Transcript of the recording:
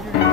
I don't know.